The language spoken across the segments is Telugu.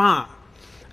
ప్రేమ.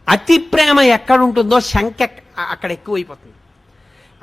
అతి ప్రేమ ఎక్కడుంటుందో శంక ఎక్- అక్కడ ఎక్కువైపోతుంది.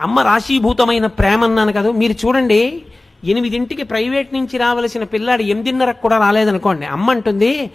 అమ్మ రాశీభూతమైన ప్రేమ అన్నాను కదా మీరు చూడండి ఎనిమిదింటికి ప్రైవేట్ నుంచి రావలసిన పిల్లాడు ఎనిమిదిన్నరకు కూడా రాలేదనుకోండి. అమ్మ అంటుంది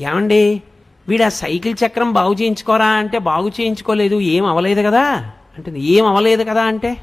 ఏమండి వీడు ఆ సైకిల్ చక్రం బాగు చేయించుకోరా అంటే బాగు చేయించుకోలేదు ఏం అవలేదు కదా? అంటుంది ఏం అవలేదు కదా అంటే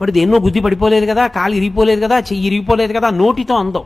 వాడు దేన్నో బుద్ధి పడిపోలేదు కదా కాలు ఇరిగిపోలేదు కదా చెయ్యి ఇరిగిపోలేదు కదా నోటితో అందం.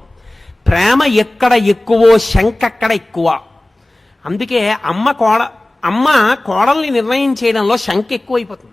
ప్రేమ ఎక్కడ ఎక్కువో శంక అక్కడ ఎక్కువ. అందుకే అమ్మ కోడ అమ్మ కోడల్ని నిర్ణయం చేయడంలో శంక ఎక్కువైపోతుంది.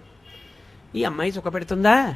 ఈ అమ్మాయి సుఖపెడుతుందా?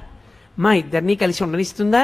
మా ఇద్దరినీ కలిసి ఉండనిస్తుందా?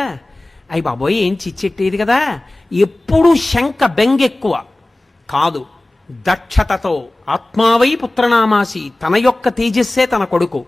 అయ్యి బాబోయ్ ఏం చిచ్చెట్టేది కదా? ఎప్పుడూ శంక బెంగ ఎక్కువ కాదు దక్షతతో. ఆత్మావై పుత్రనామాసి తన యొక్క తేజస్సే తన కొడుకు.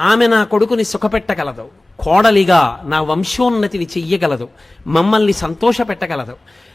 ఆమె నా కొడుకుని సుఖపెట్టగలదు. కోడలిగా నా వంశోన్నతిని చెయ్యగలదు. మమ్మల్ని సంతోషపెట్టగలదు. పెట్టగలదు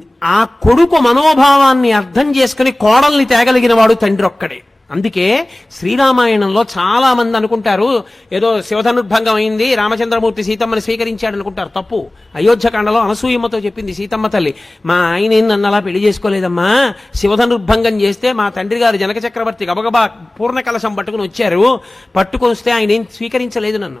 ఆ కొడుకు మనోభావాన్ని అర్థం చేసుకుని కోడల్ని తేగలిగిన వాడు తండ్రి ఒక్కడే. అందుకే శ్రీరామాయణంలో చాలా మంది అనుకుంటారు ఏదో శివధనుర్భంగం అయింది రామచంద్రమూర్తి సీతమ్మని స్వీకరించాడు అనుకుంటారు. తప్పు. అయోధ్యకాండలో అనసూయమ్మతో చెప్పింది సీతమ్మ తల్లి. మా ఆయన నన్ను అలా పెళ్ళి చేసుకోలేదమ్మా? శివధనుర్భంగం చేస్తే మా తండ్రి గారు జనక చక్రవర్తి గబగబా పూర్ణ కలశం పట్టుకుని వచ్చారు. పట్టుకొని వస్తే ఆయన ఏం స్వీకరించలేదు నన్ను.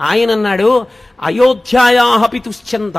ఆయన అన్నాడు అయోధ్యాయాహపి తుశ్చంద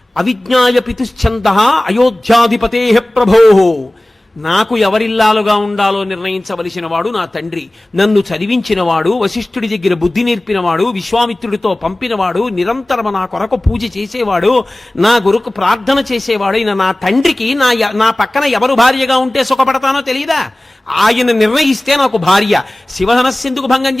అవిజ్ఞాయ పితుశ్చంద అయోధ్యాధిపతే ప్రభో. నాకు ఎవరిల్లాలుగా ఉండాలో నిర్ణయించవలసిన వాడు నా తండ్రి. నన్ను చదివించినవాడు వశిష్ఠుడి దగ్గర బుద్ధి నేర్పినవాడు విశ్వామిత్రుడితో పంపినవాడు నిరంతరం నా కొరకు పూజ చేసేవాడు నా గురుకు ప్రార్థన చేసేవాడైన నా తండ్రికి నా నా పక్కన ఎవరు భార్యగా ఉంటే సుఖపడతానో తెలియదా ఆయన నిర్ణయిస్తే నాకు భార్య. శివధనస్సెందుకు భంగం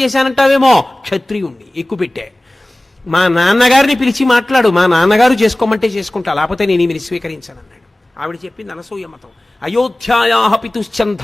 చేశానంటావేమో? క్షత్రియుణ్ణి ఎక్కుపెట్టే. మా నాన్నగారిని పిలిచి మాట్లాడు. మా నాన్నగారు చేసుకోమంటే చేసుకుంటా. లేకపోతే నేను ఈమెను స్వీకరించానన్నాడు ఆవిడ చెప్పింది అనసూయమతం అయోధ్యాయా పితుశ్చంధ.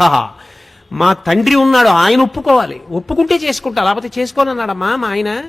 మా తండ్రి ఉన్నాడు. ఆయన ఒప్పుకోవాలి. ఒప్పుకుంటే చేసుకుంటా. లేకపోతే చేసుకోనన్నాడమ్మా మా ఆయన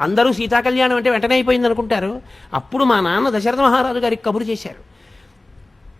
అందరూ సీతా కళ్యాణం అంటే వెంటనే అయిపోయింది అనుకుంటారు. అప్పుడు మా నాన్న దశరథ మహారాజు గారికి కబురు చేశారు.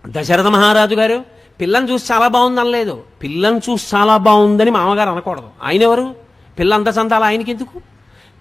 దశరథ మహారాజు గారు పిల్లని చూసి చాలా బాగుంది అనలేదు. పిల్లని చూసి చాలా బాగుందని మామగారు అనకూడదు. ఆయన ఎవరు? పిల్ల అంత చందాల ఆయనకి ఎందుకు?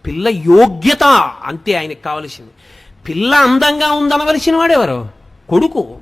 పిల్ల యోగ్యత అంతే ఆయనకి కావలసింది. పిల్ల అందంగా ఉందనవలసిన వాడెవరు? కొడుకు.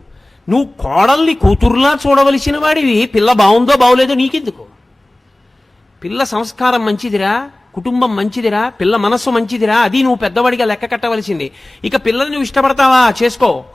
నువ్వు కోడల్ని కూతురులా చూడవలసిన వాడివి. పిల్ల బాగుందో బాగోలేదో నీకెందుకు? పిల్ల సంస్కారం మంచిదిరా కుటుంబం మంచిదిరా పిల్ల మనస్సు మంచిదిరా అది నువ్వు పెద్దవాడిగా లెక్క కట్టవలసింది. ఇక పిల్లని నువ్వు ఇష్టపడతావా? చేసుకో.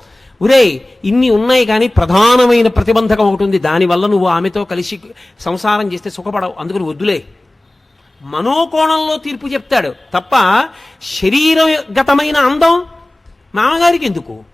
ఒరే ఇన్ని ఉన్నాయి కానీ ప్రధానమైన ప్రతిబంధకం ఒకటి ఉంది. దానివల్ల నువ్వు ఆమెతో కలిసి సంసారం చేస్తే సుఖపడవు. అందుకని వద్దులే. మనోకోణంలో తీర్పు చెప్తాడు. తప్ప శరీరగతమైన అందం మామగారికి ఎందుకు?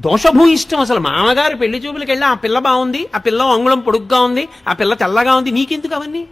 దోషభూయిష్టం అసలు. మామగారు పెళ్ళి చూపులకి వెళ్ళి ఆ పిల్ల బాగుంది ఆ పిల్ల అంగుళం పొడుగ్గా ఉంది ఆ పిల్ల తెల్లగా ఉంది నీకెందుకు అవన్నీ?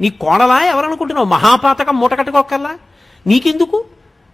నీ కోడలా ఎవరనుకుంటున్నావు? మహాపాతకం మూట కట్టుకోకల్లా నీకెందుకు?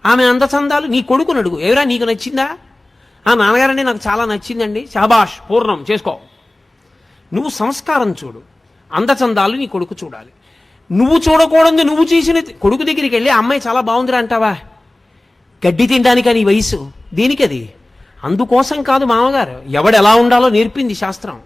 ఆమె అందచందాలు నీ కొడుకు నడుగు. ఎవరా నీకు నచ్చిందా? ఆ నాన్నగారండి నాకు చాలా నచ్చిందండి. శాబాష్ పూర్ణం చేసుకో. నువ్వు సంస్కారం చూడు. అందచందాలు నీ కొడుకు చూడాలి. నువ్వు చూడకూడదు నువ్వు చేసిన కొడుకు దగ్గరికి వెళ్ళి అమ్మాయి చాలా బాగుందిరా అంటావా? గడ్డి తినడానికి నీ వయసు? దేనికది? అందుకోసం కాదు మామగారు. ఎవడు ఎలా ఉండాలో నేర్పింది శాస్త్రం.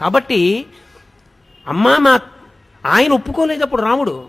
కాబట్టి అమ్మ మా ఆయన ఒప్పుకోలేదు అప్పుడు రాముడు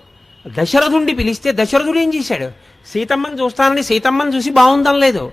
దశరథుండి పిలిస్తే దశరథుడు ఏం చేశాడు? సీతమ్మని చూస్తానని సీతమ్మని చూసి బాగుందనలేదు.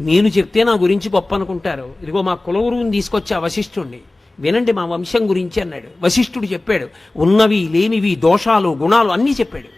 నేను చెప్తే నా గురించి గొప్ప అనుకుంటారు. ఇదిగో మా కులగురువుని తీసుకొచ్చా వశిష్ఠుణ్ణి. వినండి మా వంశం గురించి అన్నాడు. వశిష్ఠుడు చెప్పాడు ఉన్నవి లేనివి దోషాలు గుణాలు అన్నీ చెప్పాడు.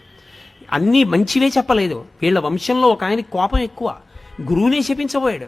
అన్నీ మంచివే చెప్పలేదు. వీళ్ళ వంశంలో ఒక ఆయనకి కోపం ఎక్కువ. గురువునే శపించబోయాడు.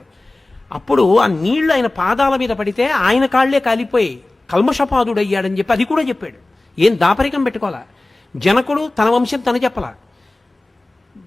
అప్పుడు ఆ నీళ్ళు ఆయన పాదాల మీద పడితే ఆయన కాళ్ళే కాలిపోయి కల్మషపాదుడయ్యాడని చెప్పి అది కూడా చెప్పాడు. ఏం దాపరికం పెట్టుకోవాలా? జనకుడు తన వంశం తన చెప్పలా?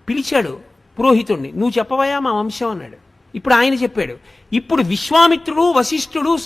పిలిచాడు పురోహితుణ్ణి నువ్వు చెప్పవయా మా వంశం అన్నాడు. ఇప్పుడు ఆయన చెప్పాడు ఇప్పుడు విశ్వామిత్రుడు వశిష్ఠుడు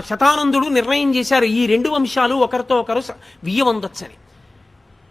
శతానందుడు నిర్ణయం చేశారు. ఈ రెండు వంశాలు ఒకరితో ఒకరు వియ్యవందొచ్చని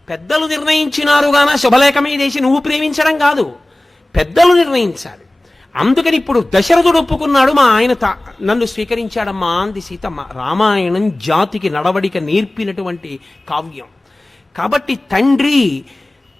పెద్దలు నిర్ణయించినారు గాన శుభలేఖమే చేసి నువ్వు ప్రేమించడం కాదు. పెద్దలు నిర్ణయించాలి. అందుకని ఇప్పుడు దశరథుడు ఒప్పుకున్నాడు. మా ఆయన తా- నన్ను స్వీకరించాడమ్మా అంది సీతమ్మ. రామాయణం జాతికి నడవడిక నేర్పినటువంటి కావ్యం. కాబట్టి తండ్రి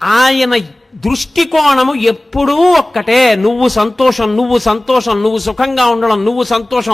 ఆయన దృష్టికోణము ఎప్పుడూ ఒక్కటే. నువ్వు సంతోషం నువ్వు సంతోషం నువ్వు సుఖంగా ఉండడం నువ్వు సంతోషం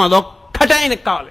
అదొక్కటే ఆయనకు కావాలి.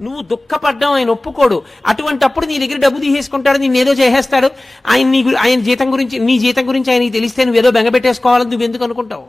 నువ్వు దుఃఖపడ్డం ఆయన ఒప్పుకోడు. అటువంటప్పుడు నీ దగ్గర డబ్బు తీసేసుకుంటాడు నేను ఏదో చేసేస్తాడు. ఆయన నీ ఆయన జీతం గురించి నీ జీతం గురించి ఆయనకి తెలిస్తే నువ్వు ఏదో బెంగపెట్టేసుకోవాలని నువ్వు ఎందుకు అనుకుంటావు?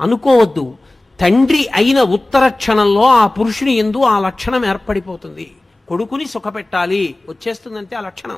అనుకోవద్దు. తండ్రి అయిన ఉత్తర క్షణంలో ఆ పురుషుని ఎందు ఆ లక్షణం ఏర్పడిపోతుంది. కొడుకుని సుఖపెట్టాలి. వచ్చేస్తుందంటే ఆ లక్షణం.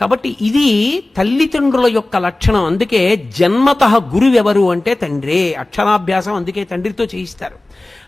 కాబట్టి ఇది తల్లిదండ్రుల యొక్క లక్షణం. అందుకే జన్మత గురువెవరు అంటే తండ్రే. అక్షరాభ్యాసం అందుకే తండ్రితో చేయిస్తారు.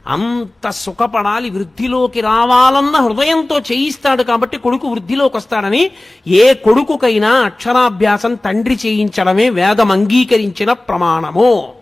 అంత సుఖపడాలి వృద్ధిలోకి రావాలన్న హృదయంతో చేయిస్తాడు కాబట్టి కొడుకు వృద్ధిలోకి వస్తాడని ఏ కొడుకుకైనా అక్షరాభ్యాసం తండ్రి చేయించడమే వేదం అంగీకరించిన ప్రమాణము.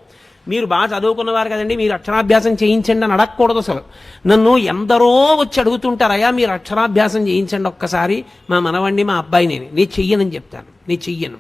మీరు బాగా చదువుకున్నవారు కదండి మీరు అక్షరాభ్యాసం చేయించండి అని అడగకూడదు అసలు. నన్ను ఎందరో వచ్చి అడుగుతుంటారయ్యా మీరు అక్షరాభ్యాసం చేయించండి ఒక్కసారి. మా మనవండి మా అబ్బాయి నేను. నేను చెయ్యనని చెప్తాను. నేను చెయ్యను.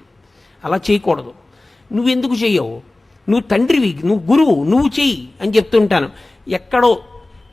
అలా చేయకూడదు. నువ్వెందుకు చెయ్యవు? నువ్వు తండ్రివి నువ్వు గురువు నువ్వు చెయ్యి అని చెప్తుంటాను. ఎక్కడో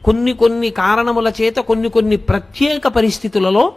కొన్ని కొన్ని కారణముల చేత కొన్ని కొన్ని ప్రత్యేక పరిస్థితులలో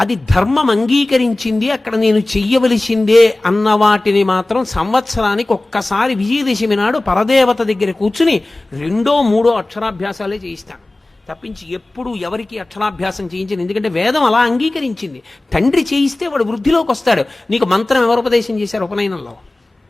అది ధర్మం అంగీకరించింది అక్కడ నేను చెయ్యవలసిందే అన్న వాటిని మాత్రం సంవత్సరానికి ఒక్కసారి విజయదశమి నాడు పరదేవత దగ్గర కూర్చుని రెండో మూడో అక్షరాభ్యాసాలే చేయిస్తాను. తప్పించి ఎప్పుడు ఎవరికి అక్షరాభ్యాసం చేయించింది ఎందుకంటే వేదం అలా అంగీకరించింది. తండ్రి చేయిస్తే వాడు వృద్ధిలోకి వస్తాడు. నీకు మంత్రం ఎవరు ఉపదేశం చేశారు ఉపనయనంలో?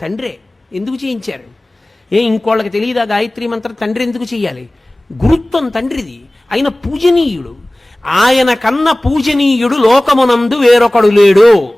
తండ్రే. ఎందుకు చేయించారు? ఏ ఇంకోళ్ళకి తెలియదా గాయత్రి మంత్రం? తండ్రి ఎందుకు చెయ్యాలి? గురుత్వం తండ్రిది. ఆయన పూజనీయుడు. ఆయన కన్న పూజనీయుడు లోకమునందు వేరొకడు లేడు.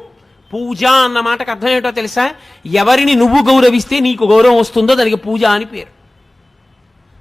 పూజ అన్న మాటకు అర్థం ఏంటో తెలుసా? ఎవరిని నువ్వు గౌరవిస్తే నీకు గౌరవం వస్తుందో దానికి పూజ అని పేరు.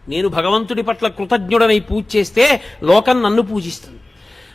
నేను భగవంతుడి పట్ల కృతజ్ఞుడనై పూజ చేస్తే లోకం నన్ను పూజిస్తుంది.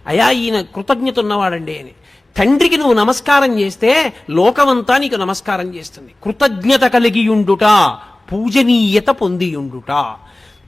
అయా ఈయన కృతజ్ఞత ఉన్నవాడండి అని. తండ్రికి నువ్వు నమస్కారం చేస్తే లోకమంతా నీకు నమస్కారం చేస్తుంది. కృతజ్ఞత కలిగి ఉండుట పూజనీయత పొందియుండుట.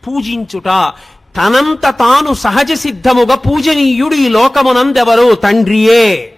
పూజించుట తనంత తాను సహజ సిద్ధముగా పూజనీయుడు ఈ లోకమునందెవరు? తండ్రియే.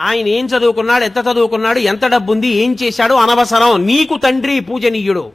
ఆయన ఏం చదువుకున్నాడు? ఎంత చదువుకున్నాడు? ఎంత డబ్బుంది? ఏం చేశాడు? అనవసరం. నీకు తండ్రి పూజనీయుడు.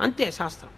అంతే శాస్త్రం.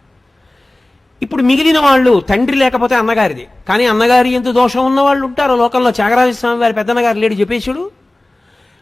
ఇప్పుడు మిగిలిన వాళ్ళు తండ్రి లేకపోతే అన్నగారిది. కానీ అన్నగారి ఎందు దోషం ఉన్న వాళ్ళు ఉంటారు. లోకంలో త్యాగరాజ స్వామి వారి పెద్దన్నగారు లేడు. జపేశుడు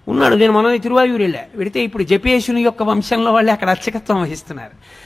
ఉన్నాడు. నేను మొన్న తిరువాయూరు వెళ్ళా. వెడితే ఇప్పుడు జపేషుని యొక్క వంశంలో వాళ్ళే అక్కడ అర్చకత్వం వహిస్తున్నారు.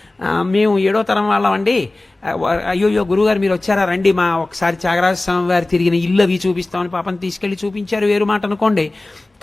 మేము ఏడో తరం వాళ్ళమండి. ఆ, వ- అయ్యోయ్యో గురుగారు మీరు వచ్చారా? రండి మా ఒకసారి త్యాగరాజ స్వామి వారు తిరిగిన ఇల్లు అవి చూపిస్తామని పాపం తీసుకెళ్ళి చూపించారు వేరు మాట అనుకోండి.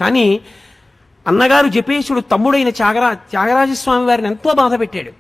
కానీ అన్నగారు జపేశుడు తమ్ముడైన త్యాగరా త్యాగరాజస్వామి వారిని ఎంతో బాధ పెట్టాడు.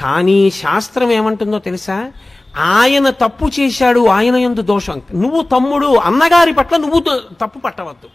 కానీ శాస్త్రం ఏమంటుందో తెలుసా? ఆయన తప్పు చేశాడు ఆయన ఎందు దోషం. నువ్వు తమ్ముడు అన్నగారి పట్ల నువ్వు తప్పు పట్టవద్దు.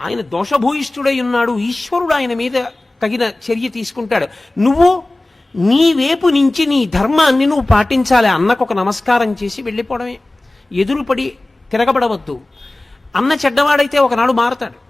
ఆయన దోషభూయిష్ఠుడై ఉన్నాడు ఈశ్వరుడు ఆయన మీద తగిన చర్య తీసుకుంటాడు. నువ్వు నీ వేపు నుంచి నీ ధర్మాన్ని నువ్వు పాటించాలి అన్నకు ఒక నమస్కారం చేసి వెళ్ళిపోవడమే. ఎదురుపడి తిరగబడవద్దు. అన్న చెడ్డవాడైతే ఒకనాడు మారతాడు.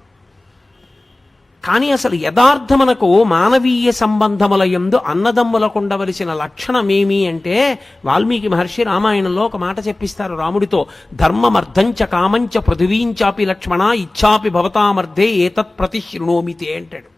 కానీ అసలు యథార్థమనకు మానవీయ సంబంధముల యందు అన్నదమ్ములకు ఉండవలసిన లక్షణమేమి అంటే వాల్మీకి మహర్షి రామాయణంలో ఒక మాట చెప్పిస్తారు రాముడితో ధర్మమర్ధంచ కామంచ పృథివీంచాపి లక్ష్మణ ఇచ్చాపి భవతామర్థే ఏతత్ ప్రతిశృణోమితే అంటాడు.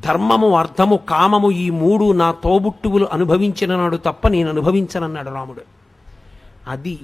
ధర్మము అర్థము కామము ఈ మూడు నా తోబుట్టువులు అనుభవించిన నాడు తప్ప నేను అనుభవించనన్నాడు రాముడు. అది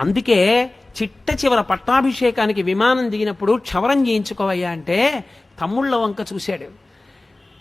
అందుకే చిట్ట చివర పట్టాభిషేకానికి విమానం దిగినప్పుడు క్షవరం చేయించుకోవయ్యా అంటే తమ్ముళ్ళ వంక చూశాడు.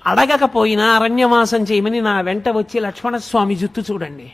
అడగకపోయినా అరణ్యవాసం చేయమని నా వెంట వచ్చి లక్ష్మణస్వామి జుత్తు చూడండి.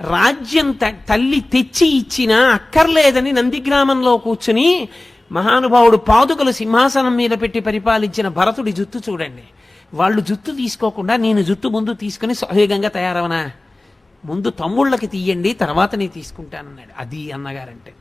రాజ్యం త- తల్లి తెచ్చి ఇచ్చినా అక్కర్లేదని నందిగ్రామంలో కూర్చుని మహానుభావుడు పాదుకలు సింహాసనం మీద పెట్టి పరిపాలించిన భరతుడి జుత్తు చూడండి. వాళ్ళు జుత్తు తీసుకోకుండా నేను జుత్తు ముందు తీసుకుని సహేగంగా తయారవనా? ముందు తమ్ముళ్ళకి తీయండి తర్వాత నేను తీసుకుంటానన్నాడు. అది అన్నగారంటే.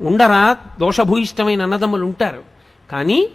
ఉండరా? దోషభూయిష్టమైన అన్నదమ్ములు ఉంటారు. కానీ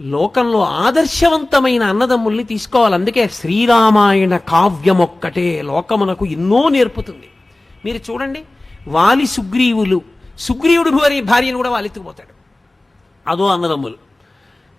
లోకంలో ఆదర్శవంతమైన అన్నదమ్ముల్ని తీసుకోవాలి. అందుకే శ్రీరామాయణ కావ్యం ఒక్కటే లోకమునకు ఎన్నో నేర్పుతుంది. మీరు చూడండి వాలి సుగ్రీవులు సుగ్రీవుడు భార్య భార్యను కూడా వాలెత్తుకుపోతాడు అదో అన్నదమ్ములు.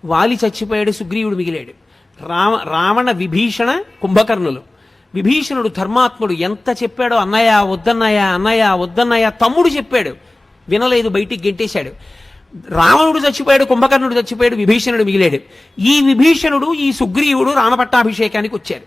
వాలి చచ్చిపోయాడు సుగ్రీవుడు మిగిలాడు. రామ రావణ విభీషణ కుంభకర్ణులు. విభీషణుడు ధర్మాత్ముడు. ఎంత చెప్పాడో అన్నయ్య వద్దన్నయ్య అన్నయ్య వద్దన్నయ్య తమ్ముడు చెప్పాడు. వినలేదు బయటికి గెంటేశాడు. రావణుడు చచ్చిపోయాడు కుంభకర్ణుడు చచ్చిపోయాడు విభీషణుడు మిగిలాడు. ఈ విభీషణుడు ఈ సుగ్రీవుడు రామపట్టాభిషేకానికి వచ్చారు.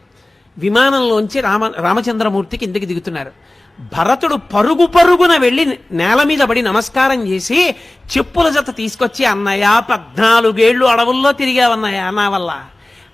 విమానంలోంచి రామ రామచంద్రమూర్తి కిందకి దిగుతున్నారు. భరతుడు పరుగు పరుగున వెళ్ళి నేల మీద పడి నమస్కారం చేసి చెప్పుల జత తీసుకొచ్చి అన్నయ్య పద్నాలుగేళ్ళు అడవుల్లో తిరిగావన్నయ్య నా వల్ల.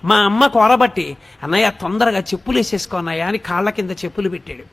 మా అమ్మ కోరబట్టి అన్నయ్య తొందరగా చెప్పులు వేసేసుకో అన్నయ్య అని కాళ్ళ కింద చెప్పులు పెట్టాడు.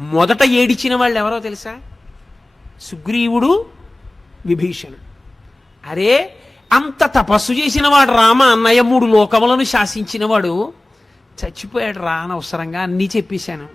మొదట ఏడిచిన వాళ్ళు ఎవరో తెలుసా? సుగ్రీవుడు విభీషణుడు. అరే అంత తపస్సు చేసినవాడు రామ అన్నయ్య మూడు లోకములను శాసించినవాడు చచ్చిపోయాడు రా అనవసరంగా అన్నీ చెప్పేశాను.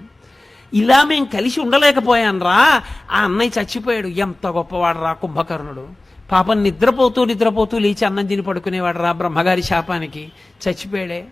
ఇలా మేము కలిసి ఉండలేకపోయాను రా. ఆ అన్నయ్య చచ్చిపోయాడు. ఎంత గొప్పవాడు రా కుంభకర్ణుడు. పాపం నిద్రపోతూ నిద్రపోతూ లేచి అన్నం తిని పడుకునేవాడు రా బ్రహ్మగారి శాపానికి. చచ్చిపోయాడే.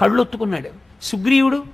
కళ్ళొత్తుకున్నాడు. సుగ్రీవుడు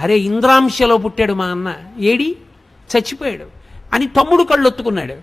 అరే ఇంద్రాంశలో పుట్టాడు మా అన్న. ఏడి? చచ్చిపోయాడు. అని తమ్ముడు కళ్ళొత్తుకున్నాడు.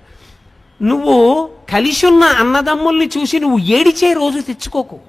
నువ్వు కలిసి ఉన్న అన్నదమ్ముల్ని చూసి నువ్వు ఏడిచే రోజు తెచ్చుకోకు.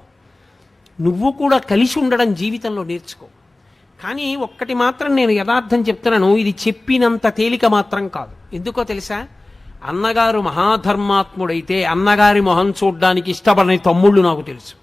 నువ్వు కూడా కలిసి ఉండడం జీవితంలో నేర్చుకో. కానీ ఒక్కటి మాత్రం నేను యథార్థం చెప్తున్నాను ఇది చెప్పినంత తేలిక మాత్రం కాదు. ఎందుకో తెలుసా? అన్నగారు మహాధర్మాత్ముడైతే అన్నగారి మొహం చూడడానికి ఇష్టపడని తమ్ముళ్ళు నాకు తెలుసు.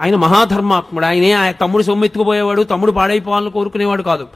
ఆయన మహాధర్మాత్ముడు. ఆయనే ఆయన తమ్ముడు సొమ్మెత్తుకుపోయేవాడు తమ్ముడు పాడైపోవాలని కోరుకునేవాడు కాదు.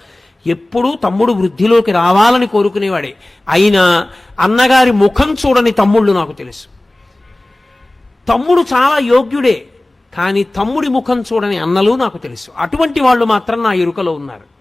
ఎప్పుడూ తమ్ముడు వృద్ధిలోకి రావాలని కోరుకునేవాడే. అయినా అన్నగారి ముఖం చూడని తమ్ముళ్ళు నాకు తెలుసు. తమ్ముడు చాలా యోగ్యుడే కానీ తమ్ముడి ముఖం చూడని అన్నలు నాకు తెలుసు. అటువంటి వాళ్ళు మాత్రం నా ఎరుకలో ఉన్నారు.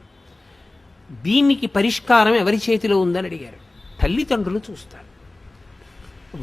దీనికి పరిష్కారం ఎవరి చేతిలో ఉందని అడిగారు. తల్లిదండ్రులు చూస్తారు.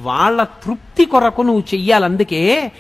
వాళ్ళ తృప్తి కొరకు నువ్వు చెయ్యాలందుకే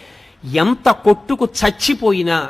ఎంత కొట్టుకు చచ్చిపోయినా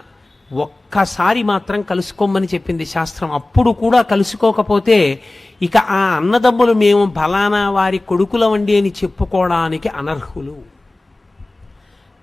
ఒక్కసారి మాత్రం కలుసుకోమని చెప్పింది శాస్త్రం. అప్పుడు కూడా కలుసుకోకపోతే ఇక ఆ అన్నదమ్ములు మేము బలానా వారి కొడుకుల వండి అని చెప్పుకోవడానికి అనర్హులు.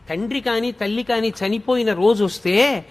తండ్రి కానీ తల్లి కానీ చనిపోయిన రోజు వస్తే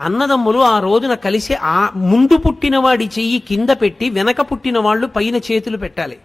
అన్నదమ్ములు ఆ రోజున కలిసి ఆ ముందు పుట్టినవాడి చెయ్యి కింద పెట్టి వెనక పుట్టిన వాళ్ళు పైన చేతులు పెట్టాలి.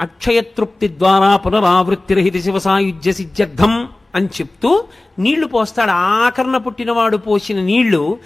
అక్షయతృప్తి ద్వారా పునరావృత్తిరహిత శివసాయుజ్య సిద్ధ్యర్థం అని చెప్తూ నీళ్ళు పోస్తాడు. ఆకరణ పుట్టినవాడు పోసిన నీళ్ళు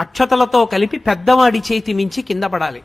అక్షతలతో కలిపి పెద్దవాడి చేతి మించి కింద పడాలి.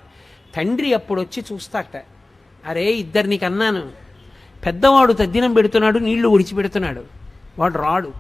తండ్రి అప్పుడు వచ్చి చూస్తాట అరే ఇద్దరిని కన్నాను. పెద్దవాడు తద్దినం పెడుతున్నాడు నీళ్ళు ఒడిచిపెడుతున్నాడు. వాడు రాడు.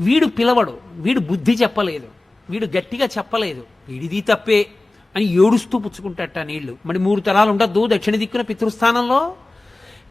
వీడు పిలవడు. వీడు బుద్ధి చెప్పలేదు. వీడు గట్టిగా చెప్పలేదు. వీడిది తప్పే అని ఏడుస్తూ పుచ్చుకుంటాట నీళ్ళు. మరి మూడు తరాలు ఉండద్దు దక్షిణ దిక్కున పితృస్థానంలో.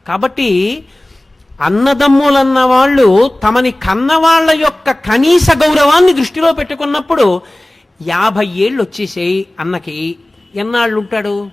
కాబట్టి అన్నదమ్ములన్న వాళ్ళు తమని కన్నవాళ్ళ యొక్క కనీస గౌరవాన్ని దృష్టిలో పెట్టుకున్నప్పుడు యాభై ఏళ్ళు వచ్చేసేయి అన్నకి. ఎన్నాళ్ళు ఉంటాడు?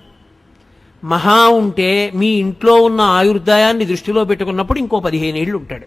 మహా ఉంటే మీ ఇంట్లో ఉన్న ఆయుర్దాయాన్ని దృష్టిలో పెట్టుకున్నప్పుడు ఇంకో పదిహేను ఏళ్ళు ఉంటాడు.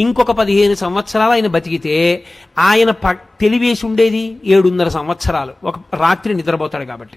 ఇంకొక పదిహేను సంవత్సరాలు ఆయన బతికితే ఆయన ప తెలివేసి ఉండేది ఏడున్నర సంవత్సరాలు. ఒక రాత్రి నిద్రపోతాడు కాబట్టి.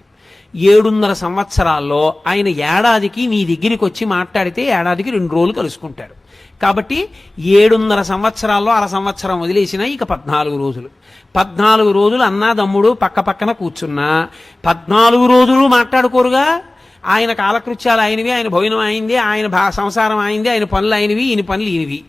ఏడున్నర సంవత్సరాల్లో ఆయన ఏడాదికి మీ దగ్గరికి వచ్చి మాట్లాడితే ఏడాదికి రెండు రోజులు కలుసుకుంటారు కాబట్టి ఏడున్నర సంవత్సరాల్లో అర సంవత్సరం వదిలేసిన ఇక పద్నాలుగు రోజులు. పద్నాలుగు రోజులు అన్నాదమ్ముడు పక్క పక్కన కూర్చున్నా పద్నాలుగు రోజులు మాట్లాడుకోరుగా. ఆయన కాలకృత్యాలు ఆయనవి ఆయన భోజనం అయింది ఆయన భా సంసారం అయింది ఆయన పనులు అయినవి ఈయన పనులు ఈయనవి.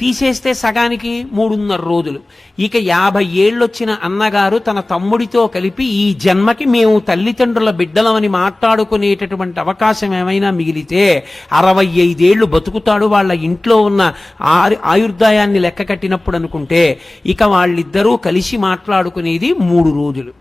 తీసేస్తే సగానికి మూడున్నర రోజులు. ఇక యాభై ఏళ్ళొచ్చిన అన్నగారు తన తమ్ముడితో కలిపి ఈ జన్మకి మేము తల్లిదండ్రుల బిడ్డలమని మాట్లాడుకునేటటువంటి అవకాశం ఏమైనా మిగిలితే అరవై ఐదేళ్ళు బతుకుతాడు వాళ్ళ ఇంట్లో ఉన్న ఆరు ఆయుర్దాయాన్ని లెక్క కట్టినప్పుడు అనుకుంటే ఇక వాళ్ళిద్దరూ కలిసి మాట్లాడుకునేది మూడు రోజులు.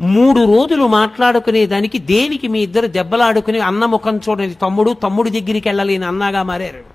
మూడు రోజులు మాట్లాడుకునే దానికి దేనికి మీ ఇద్దరు దెబ్బలాడుకుని అన్న ముఖం చూడని తమ్ముడు తమ్ముడి దగ్గరికి వెళ్ళలేని అన్నగా మారారు.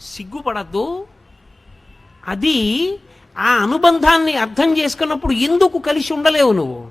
సిగ్గుపడద్దు. అది ఆ అనుబంధాన్ని అర్థం చేసుకున్నప్పుడు ఎందుకు కలిసి ఉండలేవు నువ్వు?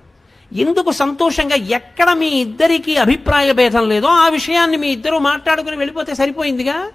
ఎందుకు సంతోషంగా ఎక్కడ మీ ఇద్దరికి అభిప్రాయ భేదం లేదో ఆ విషయాన్ని మీ ఇద్దరు మాట్లాడుకుని వెళ్ళిపోతే సరిపోయిందిగా?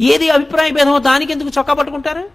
ఏది అభిప్రాయ భేదమో దానికి ఎందుకు చొక్కా పట్టుకుంటారు?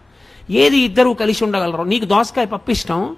ఏది ఇద్దరు కలిసి ఉండగలరు? నీకు దోసకాయ పప్పు ఇష్టం.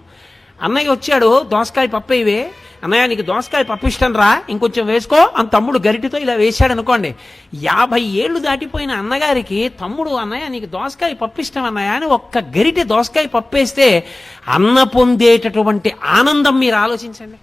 అన్నయ్య వచ్చాడు దోసకాయ పప్పు ఇవే. అన్నయ్య నీకు దోసకాయ పప్పు ఇష్టం రా ఇంకొంచెం వేసుకో అని తమ్ముడు గరిటితో ఇలా వేశాడు అనుకోండి. యాభై ఏళ్ళు దాటిపోయిన అన్నగారికి తమ్ముడు అన్నయ్య నీకు దోసకాయ పప్పు ఇష్టం అన్నయ్య అని ఒక్క గరిటె దోసకాయ పప్పేస్తే అన్న పొందేటటువంటి ఆనందం మీరు ఆలోచించండి.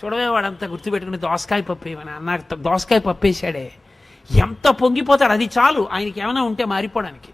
చూడవే వాడంతా గుర్తుపెట్టుకుని దోసకాయ పప్పు ఏమని అన్న దోసకాయ పప్పేశాడే ఎంత పొంగిపోతాడు అది చాలు ఆయనకి ఏమైనా ఉంటే మారిపోవడానికి.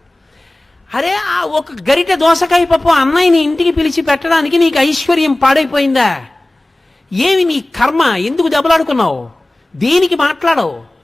అరే ఆ ఒక గరిట దోసకాయ పప్పు అన్నయ్యని ఇంటికి పిలిచి పెట్టడానికి నీకు ఐశ్వర్యం పాడైపోయిందా? ఏమి నీ కర్మ? ఎందుకు దెబ్బలాడుకున్నావు? దేనికి మాట్లాడవు?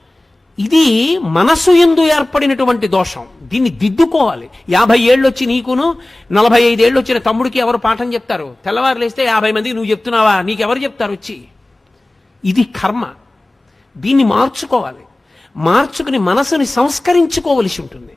ఇది మనసు ఎందు ఏర్పడినటువంటి దోషం. దీన్ని దిద్దుకోవాలి. యాభై ఏళ్ళు వచ్చి నీకును నలభై ఐదేళ్ళు వచ్చిన తమ్ముడికి ఎవరు పాఠం చెప్తారు? తెల్లవారు లేస్తే యాభై మందికి నువ్వు చెప్తున్నావా? నీకెవరు చెప్తారు వచ్చి? ఇది కర్మ. దీన్ని మార్చుకోవాలి. మార్చుకుని మనసుని సంస్కరించుకోవలసి ఉంటుంది.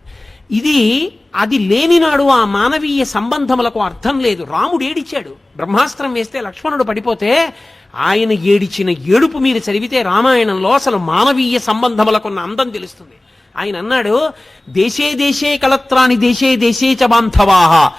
ఇది అది లేనినాడు ఆ మానవీయ సంబంధములకు అర్థం లేదు. రాముడు ఏడిచాడు. బ్రహ్మాస్త్రం వేస్తే లక్ష్మణుడు పడిపోతే ఆయన ఏడిచిన ఏడుపు మీరు చదివితే రామాయణంలో అసలు మానవీయ సంబంధములకున్న అందం తెలుస్తుంది. ఆయన అన్నాడు దేశే దేశే కలత్రాని దేశే దేశే చ బాంధవాహ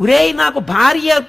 ఒరేయ్ నాకు భార్య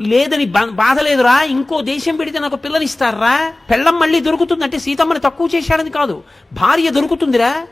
లేదని బా- బాధ లేదురా. ఇంకో దేశం పెడితే నాకు పిల్లనిస్తారా పెళ్ళం మళ్ళీ దొరుకుతుంది అంటే సీతమ్మని తక్కువ చేశాడని కాదు. భార్య దొరుకుతుందిరా.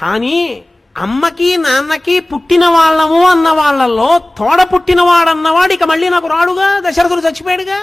కానీ అమ్మకి నాన్నకి పుట్టిన వాళ్ళము అన్న వాళ్ళల్లో తోడ పుట్టినవాడన్నవాడు ఇక మళ్ళీ నాకు రాడుగా? దశరథుడు చచ్చిపోయాడుగా?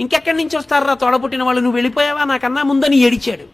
ఇంకెక్కడి నుంచి వస్తారా తోడ పుట్టిన వాళ్ళు నువ్వు వెళ్ళిపోయావా? నాకన్నా ముందని ఏడిచాడు.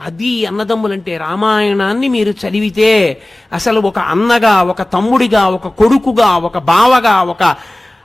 అది అన్నదమ్ములంటే రామాయణాన్ని మీరు చదివితే అసలు ఒక అన్నగా ఒక తమ్ముడిగా ఒక కొడుకుగా ఒక బావగా ఒక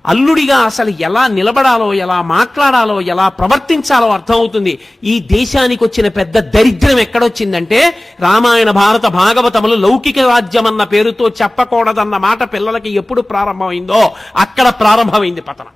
అల్లుడిగా అసలు ఎలా నిలబడాలో ఎలా మాట్లాడాలో ఎలా ప్రవర్తించాలో అర్థమవుతుంది. ఈ దేశానికి వచ్చిన పెద్ద దరిద్రం ఎక్కడొచ్చిందంటే రామాయణ భారత భాగవతములు లౌకిక రాజ్యం అన్న పేరుతో చెప్పకూడదన్న మాట పిల్లలకి ఎప్పుడు ప్రారంభమైందో అక్కడ ప్రారంభమైంది పతనం.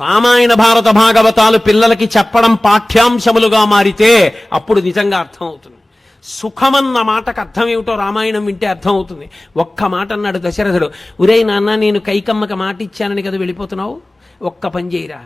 రామాయణ భారత భాగవతాలు పిల్లలకి చెప్పడం పాఠ్యాంశములుగా మారితే అప్పుడు నిజంగా అర్థమవుతుంది. సుఖమన్న మాటకు అర్థం ఏమిటో రామాయణం వింటే అర్థమవుతుంది. ఒక్క మాట అన్నాడు దశరథుడు ఉరే నాన్న నేను కైకమ్మకి మాట ఇచ్చానని కదా వెళ్ళిపోతున్నావు? ఒక్క పని చేయరా.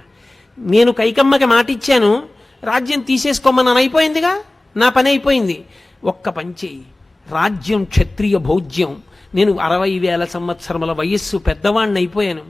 నేను కైకమ్మకి మాట ఇచ్చాను రాజ్యం తీసేసుకోమని అయిపోయిందిగా? నా పని అయిపోయింది. ఒక్క పని చేయి. రాజ్యం క్షత్రియ భోజ్యం. నేను అరవై వేల సంవత్సరముల వయస్సు పెద్దవాణ్ణి అయిపోయాను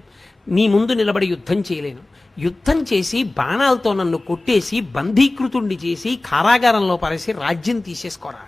నీ ముందు నిలబడి యుద్ధం చేయలేను. యుద్ధం చేసి బాణాలతో నన్ను కొట్టేసి బంధీకృతుణ్ణి చేసి కారాగారంలో పరేసి రాజ్యం తీసేసుకోరా.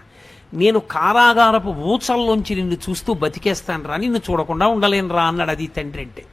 నేను కారాగారపు ఊచల్లోంచి నిన్ను చూస్తూ బతికేస్తాను రా నిన్ను చూడకుండా ఉండలేను రా అన్నాడు అది తండ్రి అంటే.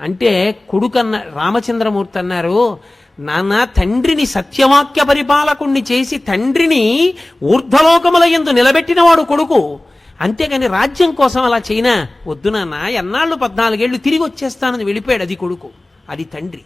అంటే కొడుకన్న రామచంద్రమూర్తి అన్నారు నాన్న తండ్రిని సత్యవాక్య పరిపాలకుణ్ణి చేసి తండ్రిని ఊర్ధ్వలోకముల ఎందు నిలబెట్టినవాడు కొడుకు. అంతేగాని రాజ్యం కోసం అలా చైనా వద్దు నాన్న ఎన్నాళ్ళు పద్నాలుగేళ్ళు తిరిగి వచ్చేస్తానని వెళ్ళిపోయాడు అది కొడుకు. అది తండ్రి.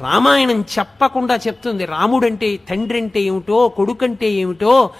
రామాయణం చెప్పకుండా చెప్తుంది రాముడంటే తండ్రి అంటే ఏమిటో కొడుకంటే ఏమిటో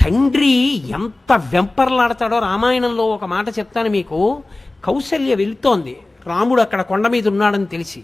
తండ్రి ఎంత వెంపర్లాడతాడో రామాయణంలో ఒక మాట చెప్తాను మీకు. కౌసల్య వెళుతోంది రాముడు అక్కడ కొండ మీద ఉన్నాడని తెలిసి.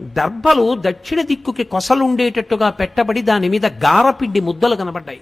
దర్భలు దక్షిణ దిక్కుకి కొసలు ఉండేటట్టుగా పెట్టబడి దాని మీద గారపిండి ముద్దలు కనబడ్డాయి.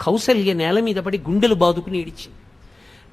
కౌసల్య నేల మీద పడి గుండెలు బాదుకుని ఏడిచింది.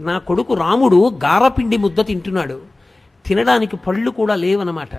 నా కొడుకు రాముడు గారపిండి ముద్ద తింటున్నాడు. తినడానికి పళ్ళు కూడా లేవన్నమాట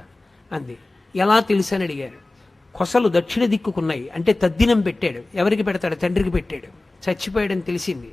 అంది. ఎలా తెలుసని అడిగారు. కొసలు దక్షిణ దిక్కుకున్నాయి. అంటే తద్దినం పెట్టాడు. ఎవరికి పెడతాడు? తండ్రికి పెట్టాడు. చచ్చిపోయాడని తెలిసింది.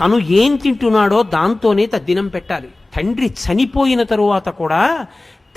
తను ఏం తింటున్నాడో దాంతోనే తద్దినం పెట్టాలి. తండ్రి చనిపోయిన తరువాత కూడా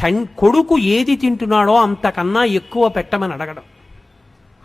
తన్ కొడుకు ఏది తింటున్నాడో అంతకన్నా ఎక్కువ పెట్టమని అడగడం.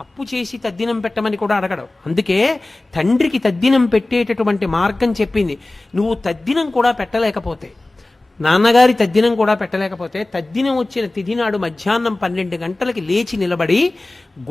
అప్పు చేసి తద్దినం పెట్టమని కూడా అడగడం. అందుకే తండ్రికి తద్దినం పెట్టేటటువంటి మార్గం చెప్పింది. నువ్వు తద్దినం కూడా పెట్టలేకపోతే నాన్నగారి తద్దినం కూడా పెట్టలేకపోతే తద్దినం వచ్చిన తిథి నాడు మధ్యాహ్నం పన్నెండు గంటలకి లేచి నిలబడి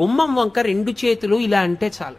గుమ్మం వంక రెండు చేతులు ఇలా అంటే చాలు.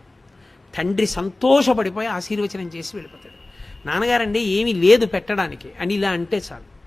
తండ్రి సంతోషపడిపోయి ఆశీర్వచనం చేసి వెళ్ళిపోతాడు. నాన్నగారండి ఏమీ లేదు పెట్టడానికి అని ఇలా అంటే చాలు.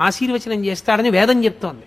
ఆశీర్వచనం చేస్తాడని వేదం చెప్తోంది.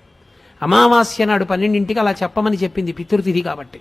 అమావాస్య నాడు పన్నెండింటికి అలా చెప్పమని చెప్పింది పితృతిథి కాబట్టి.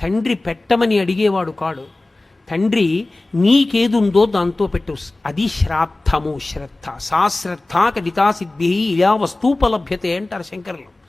తండ్రి పెట్టమని అడిగేవాడు కాడు. తండ్రి నీకేదుందో దాంతో పెట్టు. అది శ్రాద్ధము శ్రద్ధ. సా శ్రద్ధ కడితా సిద్ధి ఇలా వస్తూపలభ్యతే అంటారు శంకరులు.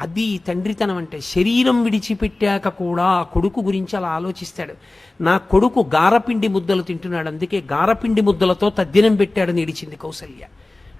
అది తండ్రితనం అంటే శరీరం విడిచిపెట్టాక కూడా కొడుకు గురించి అలా ఆలోచిస్తాడు. నా కొడుకు గారపిండి ముద్దలు తింటున్నాడు అందుకే గారపిండి ముద్దలతో తద్దినం పెట్టాడని ఇడిచింది కౌసల్య.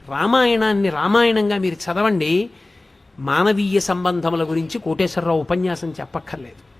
రామాయణాన్ని రామాయణంగా మీరు చదవండి మానవీయ సంబంధముల గురించి కోటేశ్వరరావు ఉపన్యాసం చెప్పక్కర్లేదు.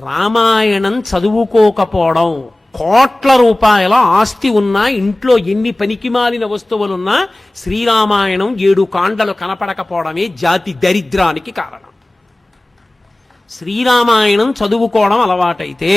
రామాయణం చదువుకోకపోవడం కోట్ల రూపాయల ఆస్తి ఉన్నా ఇంట్లో ఎన్ని పనికిమాలిన వస్తువులున్నా శ్రీరామాయణం ఏడు కాండలు కనపడకపోవడమే జాతి దరిద్రానికి కారణం. శ్రీరామాయణం చదువుకోవడం అలవాటైతే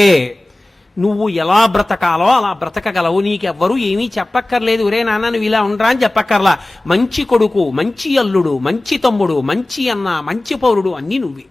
నువ్వు ఎలా బ్రతకాలో అలా బ్రతకగలవు. నీకెవ్వరూ ఏమీ చెప్పక్కర్లేదు. ఒరే నాన్న నువ్వు ఇలా ఉండరా అని చెప్పక్కర్లా. మంచి కొడుకు మంచి అల్లుడు మంచి తమ్ముడు మంచి అన్న మంచి పౌరుడు అన్నీ నువ్వే.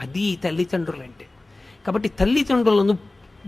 అది తల్లిదండ్రులంటే. కాబట్టి తల్లిదండ్రులను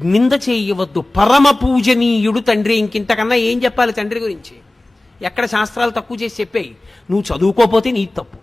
నింద చేయవద్దు. పరమ పూజనీయుడు తండ్రి. ఇంకింతకన్నా ఏం చెప్పాలి తండ్రి గురించి? ఎక్కడ శాస్త్రాలు తక్కువ చేసి చెప్పాయి. నువ్వు చదువుకోపోతే నీ తప్పు.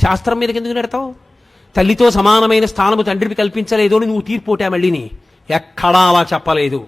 శాస్త్రం మీదకి ఎందుకు నెడతావు? తల్లితో సమానమైన స్థానము తండ్రికి కల్పించలేదు అని నువ్వు తీర్పోటా మళ్ళీని. ఎక్కడా అలా చెప్పలేదు.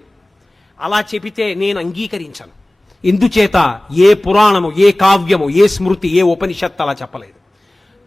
అలా చెబితే నేను అంగీకరించను. ఎందుచేత? ఏ పురాణము ఏ కావ్యము ఏ స్మృతి ఏ ఉపనిషత్తు అలా చెప్పలేదు.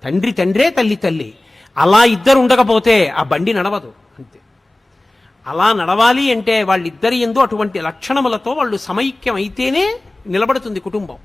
తండ్రి తండ్రే తల్లి తల్లి. అలా ఇద్దరు ఉండకపోతే ఆ బండి నడవదు. అలా నడవాలి అంటే వాళ్ళిద్దరి ఎందు అటువంటి లక్షణములతో వాళ్ళు సమైక్యం అయితేనే నిలబడుతుంది కుటుంబం.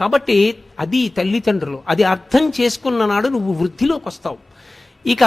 కాబట్టి అది తల్లిదండ్రులు అది అర్థం చేసుకున్న నాడు నువ్వు వృద్ధిలోకి వస్తావు ఇక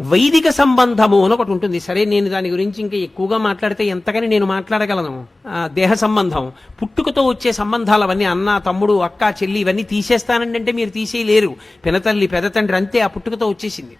వైదిక సంబంధము అని ఒకటి ఉంటుంది. సరే నేను దాని గురించి ఇంకా ఎక్కువగా మాట్లాడితే ఎంతకని నేను మాట్లాడగలను? దేహ సంబంధం. పుట్టుకతో వచ్చే సంబంధాలు అవన్నీ అన్న తమ్ముడు అక్క చెల్లి ఇవన్నీ తీసేస్తానండి అంటే మీరు తీసేయలేరు. పినతల్లి పెదతండ్రి అంతే ఆ పుట్టుకతో వచ్చేసింది.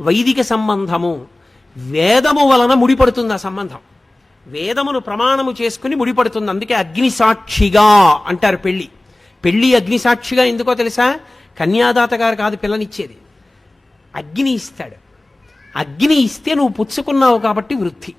వైదిక సంబంధము వేదము వలన ముడిపడుతుంది ఆ సంబంధం. వేదమును ప్రమాణము చేసుకుని ముడిపడుతుంది. అందుకే అగ్ని సాక్షిగా అంటారు పెళ్ళి. పెళ్ళి అగ్ని సాక్షిగా ఎందుకో తెలుసా? కన్యాదాత గారు కాదు పిల్లనిచ్చేది. అగ్ని ఇస్తాడు. అగ్ని ఇస్తే నువ్వు పుచ్చుకున్నావు కాబట్టి వృద్ధి.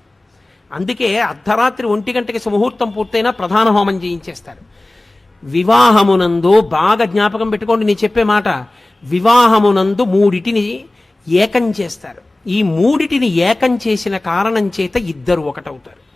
అందుకే అర్ధరాత్రి ఒంటి గంటకి సుముహూర్తం పూర్తయినా ప్రధాన హోమం చేయించేస్తారు. వివాహమునందు బాగా జ్ఞాపకం పెట్టుకోండి నేను చెప్పే మాట. వివాహమునందు మూడిటిని ఏకం చేస్తారు. ఈ మూడిటిని ఏకం చేసిన కారణం చేత ఇద్దరు ఒకటవుతారు.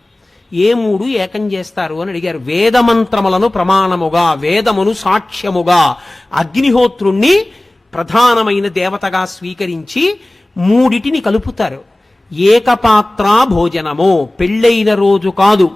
ఏ మూడు ఏకం చేస్తారు అని అడిగారు. వేదమంత్రములను ప్రమాణముగా వేదమును సాక్ష్యముగా అగ్నిహోత్రుణ్ణి ప్రధానమైన దేవతగా స్వీకరించి మూడిటిని కలుపుతారు. ఏకపాత్ర భోజనము పెళ్ళైన రోజు కాదు.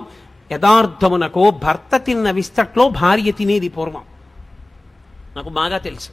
యథార్థమునకో భర్త తిన్న విస్తట్లో భార్య తినేది పూర్వం. నాకు బాగా తెలుసు.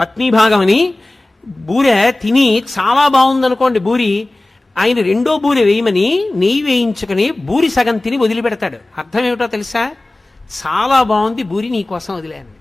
పత్ని భాగమని బూరె తిని చాలా బాగుందనుకోండి బూరి ఆయన రెండో బూరె వేయమని నెయ్యి వేయించుకొని బూరి సగం తిని వదిలిపెడతాడు. అర్థం ఏమిటో తెలుసా? చాలా బాగుంది బూరి నీ కోసం వదిలేను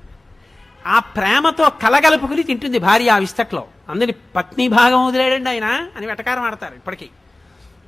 ఆ ప్రేమతో కలగలుపుకుని తింటుంది భార్య ఆ విస్తట్లో. అందరి పత్ని భాగం వదిలేడండి ఆయన అని వెటకారం ఆడతారు ఇప్పటికీ.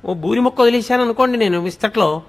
ఓ బూరి మొక్క వదిలేశాను అనుకోండి నేను విస్తట్లో.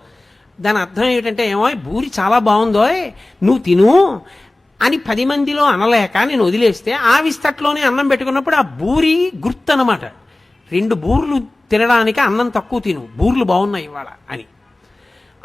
దాని అర్థం ఏమిటంటే ఏమో బూరి చాలా బాగుందో నువ్వు తిను అని పది మందిలో అనలేక నేను వదిలేస్తే ఆ విస్తట్లోనే అన్నం పెట్టుకున్నప్పుడు ఆ బూరి గుర్తు అనమాట రెండు బూర్లు తినడానికి అన్నం తక్కువ తిను బూర్లు బాగున్నాయి ఇవాళ అని.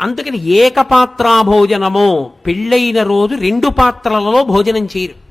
అందుకని ఏకపాత్రా భోజనము పెళ్ళైన రోజు రెండు పాత్రలలో భోజనం చేయరు.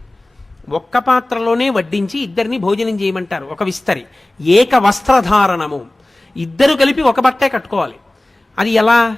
ఒక్క పాత్రలోనే వడ్డించి ఇద్దరిని భోజనం చేయమంటారు ఒక విస్తరి. ఏక వస్త్రధారణము. ఇద్దరు కలిపి ఒక బట్టే కట్టుకోవాలి. అది ఎలా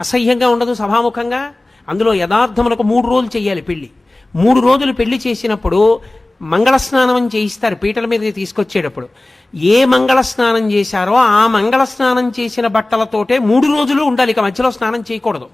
అసహ్యంగా ఉండదు సభాముఖంగా? అందులో యథార్థమునకు మూడు రోజులు చేయాలి పెళ్ళి మూడు రోజులు పెళ్ళి చేసినప్పుడు మంగళ స్నానం చేయిస్తారు పీటల మీద తీసుకొచ్చేటప్పుడు. ఏ మంగళ స్నానం చేశారో ఆ మంగళ స్నానం చేసిన బట్టలతోటే మూడు రోజులు ఉండాలి ఇక మధ్యలో స్నానం చేయకూడదు.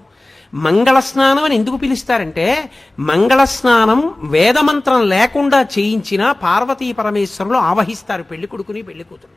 మంగళ స్నానం అని ఎందుకు పిలుస్తారంటే మంగళ స్నానం వేదమంత్రం లేకుండా చేయించిన పార్వతీ పరమేశ్వరులు ఆవహిస్తారు పెళ్ళి కొడుకుని పెళ్ళి కూతురు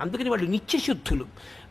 అందుకని వాళ్ళు నిత్యశుద్ధులు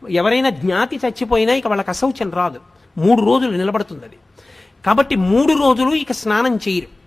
ఎవరైనా జ్ఞాతి చచ్చిపోయినా ఇక వాళ్ళకి అశౌచం రాదు. మూడు రోజులు నిలబడుతుంది అది కాబట్టి మూడు రోజులు ఇక స్నానం చేయరు.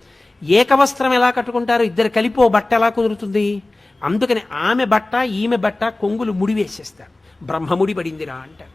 ఏకవస్త్రం ఎలా కట్టుకుంటారు? ఇద్దరు కలిపి ఓ బట్ట ఎలా కుదురుతుంది? అందుకని ఆమె బట్ట ఈమె బట్ట కొంగులు ముడి వేసేస్తారు బ్రహ్మముడి పడిందిరా అంటారు.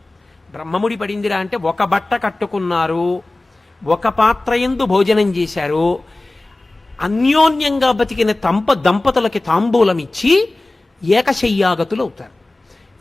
బ్రహ్మముడి పడిందిరా అంటే ఒక బట్ట కట్టుకున్నారు ఒక పాత్ర ఎందు భోజనం చేశారు అన్యోన్యంగా బతికిన తంప దంపతులకి తాంబూలం ఇచ్చి ఏకశయ్యాగతులు అవుతారు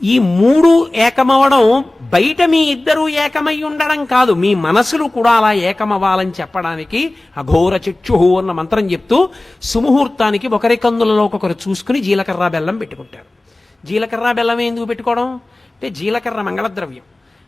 ఈ మూడు ఏకమవడం బయట మీ ఇద్దరూ ఏకమై ఉండడం కాదు. మీ మనసులు కూడా అలా ఏకమవ్వాలని చెప్పడానికి అఘోర చిక్షుహు అన్న మంత్రం చెప్తూ సుముహూర్తానికి ఒకరి కందులలో ఒకరు చూసుకుని జీలకర్ర బెల్లం పెట్టుకుంటారు. జీలకర్ర బెల్లం ఎందుకు పెట్టుకోవడం? అంటే జీలకర్ర మంగళద్రవ్యం.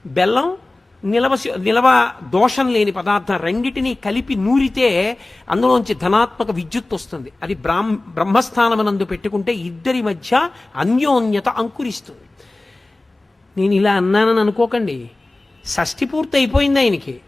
బెల్లం నిలవ నిలవ దోషం లేని పదార్థం రెండిటిని కలిపి నూరితే అందులోంచి ధనాత్మక విద్యుత్ వస్తుంది. అది బ్రాహ్మ బ్రహ్మస్థానమనందు పెట్టుకుంటే ఇద్దరి మధ్య అన్యోన్యత అంకురిస్తుంది. నేను ఇలా అన్నానని అనుకోకండి. షష్ఠి పూర్తి అయిపోయింది ఆయనకి.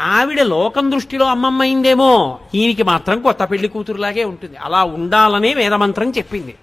ఆవిడ లోకం దృష్టిలో అమ్మమ్మ అయిందేమో. ఈయనకి మాత్రం కొత్త పెళ్ళి కూతురులాగే ఉంటుంది. అలా ఉండాలనే వేదమంత్రం చెప్పింది.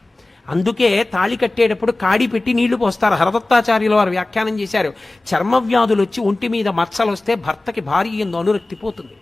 అందుకే తాళి కట్టేటప్పుడు కాడి పెట్టి నీళ్ళు పోస్తారు. హరదత్తాచార్యులు వారు వ్యాఖ్యానం చేశారు. చర్మ వ్యాధులు వచ్చి ఒంటి మీద మచ్చలు వస్తే భర్తకి భారీ ఎందు అనురక్తి పోతుంది.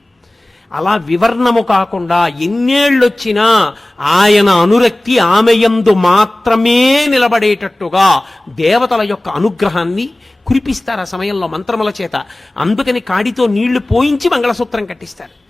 అలా వివర్ణము కాకుండా ఎన్నేళ్ళొచ్చినా ఆయన అనురక్తి ఆమె యందు మాత్రమే నిలబడేటట్టుగా దేవతల యొక్క అనుగ్రహాన్ని కురిపిస్తారు ఆ సమయంలో మంత్రముల చేత. అందుకని కాడితో నీళ్ళు పోయించి మంగళసూత్రం కట్టిస్తారు.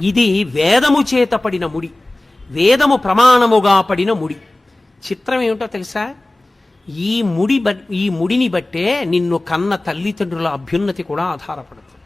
ఇది వేదము చేత పడిన ముడి. వేదము ప్రమాణముగా పడిన ముడి. చిత్రం ఏమిటో తెలుసా? ఈ ముడి బ ఈ ముడిని బట్టే నిన్ను కన్న తల్లిదండ్రుల అభ్యున్నతి కూడా ఆధారపడుతుంది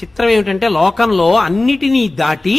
చిత్రం ఏమిటంటే లోకంలో అన్నిటినీ దాటి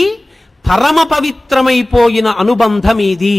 పరమ పవిత్రమైపోయిన అనుబంధం ఇది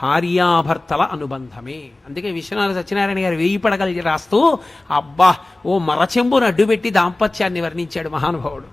భార్యాభర్తల అనుబంధమే. అందుకే విశ్వనాథ సత్యనారాయణ గారు వేయి పడగలిగి రాస్తూ అబ్బా ఓ మరచెంబును అడ్డుపెట్టి దాంపత్యాన్ని వర్ణించాడు మహానుభావుడు.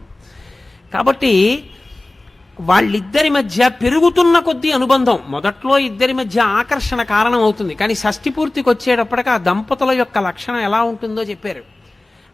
కాబట్టి వాళ్ళిద్దరి మధ్య పెరుగుతున్న కొద్దీ అనుబంధం. మొదట్లో ఇద్దరి మధ్య ఆకర్షణ కారణం అవుతుంది. కానీ షష్ఠి పూర్తికి వచ్చేటప్పటికి ఆ దంపతుల యొక్క లక్షణం ఎలా ఉంటుందో చెప్పారు.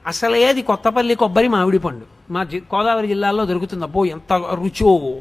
అసలే అది కొత్తపల్లి కొబ్బరి మామిడి పండు. మా జి- గోదావరి జిల్లాలో దొరుకుతుంది. అబ్బో ఎంత రుచో.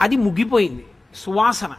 అది ముగిపోయింది. సువాసన.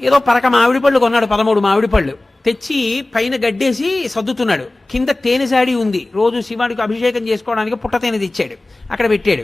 ఏదో పరక మామిడి పళ్ళు కొన్నాడు పదమూడు మామిడి పళ్ళు. తెచ్చి పైన గడ్డేసి సర్దుతున్నాడు. కింద తేనెజాడి ఉంది. రోజు శివానికి అభిషేకం చేసుకోవడానికి పుట్ట తేనె తెచ్చాడు. అక్కడ పెట్టాడు.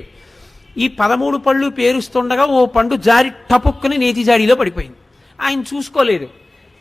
ఈ పదమూడు పళ్ళు పేరుస్తుండగా ఓ పండు జారి టపుక్కుని నేతి జాడీలో పడిపోయింది. ఆయన చూసుకోలేదు.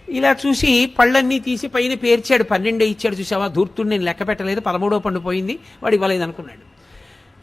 ఇలా చూసి పళ్ళన్నీ తీసి పైన పేర్చాడు. పన్నెండే ఇచ్చాడు చూసావా? దూర్తుడు నేను లెక్క పెట్టలేదు. పదమూడో పండు పోయింది. వాడు ఇవ్వలేదు అనుకున్నాడు.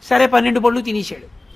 సరే పన్నెండు పళ్ళు తినేశాడు.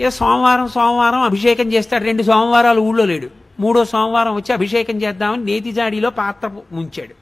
ఇక సోమవారం సోమవారం అభిషేకం చేస్తాడు. రెండు సోమవారాలు ఊళ్ళో లేడు. మూడో సోమవారం వచ్చి అభిషేకం చేద్దామని నేతి జాడీలో పాత్ర ముంచాడు.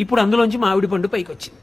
ఇప్పుడు అందులోంచి మామిడి పండు పైకి వచ్చింది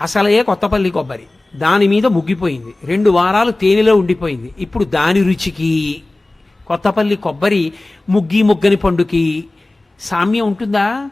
అసలే కొత్తపల్లి కొబ్బరి. దాని మీద ముగ్గిపోయింది. రెండు వారాలు తేనెలో ఉండిపోయింది. ఇప్పుడు దాని రుచికి కొత్తపల్లి కొబ్బరి ముగ్గి ముగ్గని పండుకి సామ్యం ఉంటుందా?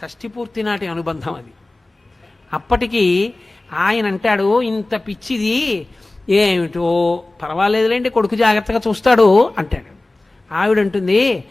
షష్ఠిపూర్తి నాటి అనుబంధం అది. అప్పటికి ఆయన అంటాడు ఇంత పిచ్చిది ఏమిటో పర్వాలేదులేండి కొడుకు జాగ్రత్తగా చూస్తాడు అంటాడు. ఆవిడంటుంది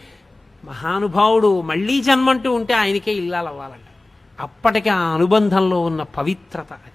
మహానుభావుడు మళ్ళీ జన్మంటూ ఉంటే ఆయనకే ఇల్లాలు అప్పటికి ఆ అనుబంధంలో ఉన్న పవిత్రత అది.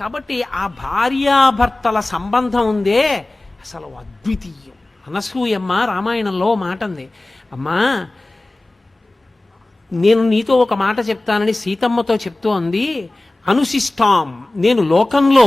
కాబట్టి ఆ భార్యాభర్తల సంబంధం ఉందే అసలు అద్వితీయం. అనసూయమ్మ రామాయణంలో మాట ఉంది అమ్మా నేను నీతో ఒక మాట చెప్తానని సీతమ్మతో చెప్తూ అంది అనుశిష్టాం నేను లోకంలో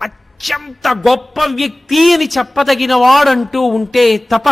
అత్యంత గొప్ప వ్యక్తి అని చెప్పదగిన వాడంటూ ఉంటే తప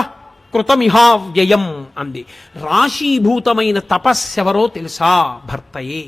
కృతమిహా వ్యయం అంది. రాశీభూతమైన తపస్సెవరో తెలుసా భర్తయే?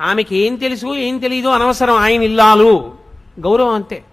ఆమెకి ఏం తెలుసు ఏం తెలీదు అనవసరం ఆయన ఇల్లాలు. గౌరవం అంతే.